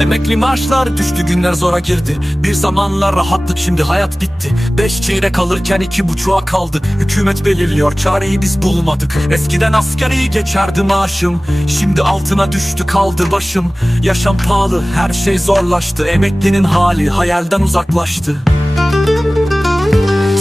Emekli maaşlar düştü günler zora girdi. Bir zamanlar rahattık şimdi hayat bitti. Beş çeyrek kalırken iki buçuğa kaldı. Hükümet belirliyor çareyi biz bulmadık. Eskiden asgari geçerdi maaşım. Şimdi altına düştü kaldı başım. Yaşam pahalı her şey zorlaştı. Emeklinin hali hayalden uzaklaştı.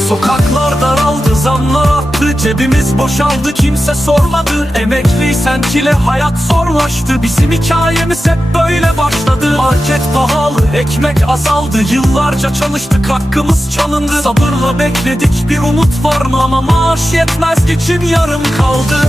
Sokaklar daraldı, zamlar Cebimiz boşaldı, kimse sormadı. Emekliysen çile hayat zorlaştı. Bizim hikayemiz hep böyle başladı. Market pahalı, ekmek azaldı. Yıllarca çalıştık, hakkımız çalındı. Sabırla bekledik, bir umut var mı? Ama maaş yetmez, geçim yarım kaldı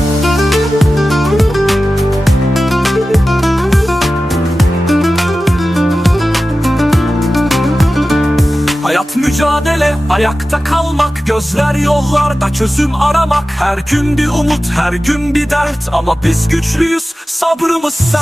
Hayat mücadele, ayakta kalmak Gözler yollarda çözüm aramak. Her gün bir umut, her gün bir dert. Ama biz güçlüyüz, sabrımız sert